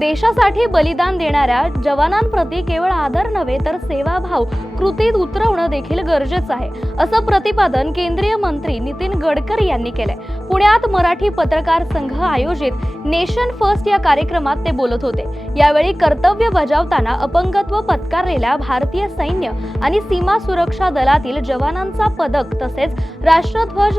देशासाठी बलिदान देणाऱ्या जवानांप्रती केवळ आदर नव्हे तर सेवाभाव कृतीत उतरवणं देखील गरजेचं आहे असं प्रतिपादन केंद्रीय मंत्री नितीन गडकरी यांनी केलंय. पुण्यात मराठी पत्रकार संघ आयोजित नेशन फर्स्ट या कार्यक्रमात ते बोलत होते. यावेळी कर्तव्य बजावताना अपंगत्व पत्कारलेल्या भारतीय सैन्य आणि सीमा सुरक्षा दलातील जवानांचा पदक तसेच राष्ट्रध्वज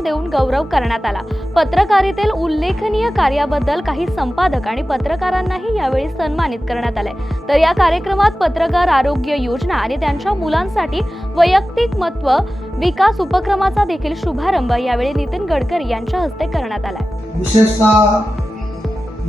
देऊन गौरव करण्यात आला. पत्रकारितेतील उल्लेखनीय कार्याबद्दल काही संपादक आणि पत्रकारांनाही यावेळी यावेळी सन्मानित करण्यात आले तर या कार्यक्रमात पत्रकार आरोग्य योजना आणि त्यांच्या मुलांसाठी वैयक्तिक महत्त्व विकास उपक्रमाचा देखील शुभारंभ यावेळी नितीन गडकरी यांच्या हस्ते करण्यात आला विशेषतः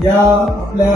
या आपल्या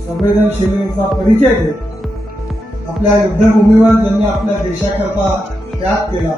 संवेदनशीलतेचा परिचय देत आपल्या युद्धभूमीवर ज्यांनी आपल्या देशाकरता त्याग केला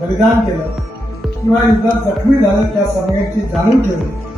बलिदान केलं किंवा युद्धात जखमी झालं त्या सगळ्यांची जाणून ठेवली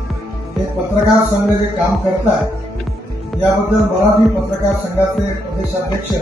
हे पत्रकार संघ जे काम करत आहे याबद्दल मराठी पत्रकार संघाचे प्रदेशाध्यक्ष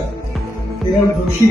किरण जोशी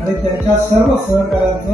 आणि त्यांच्या सर्व सहकाऱ्यांचं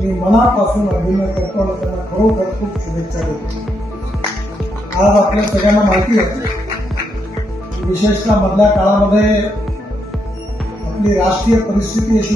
मी मनापासून अभिनय करतो आणि त्यांना खरोखर खूप शुभेच्छा देतो. आज आपल्या सगळ्यांना माहिती आहे विशेषतः मधल्या काळामध्ये आपली राष्ट्रीय परिस्थिती अशी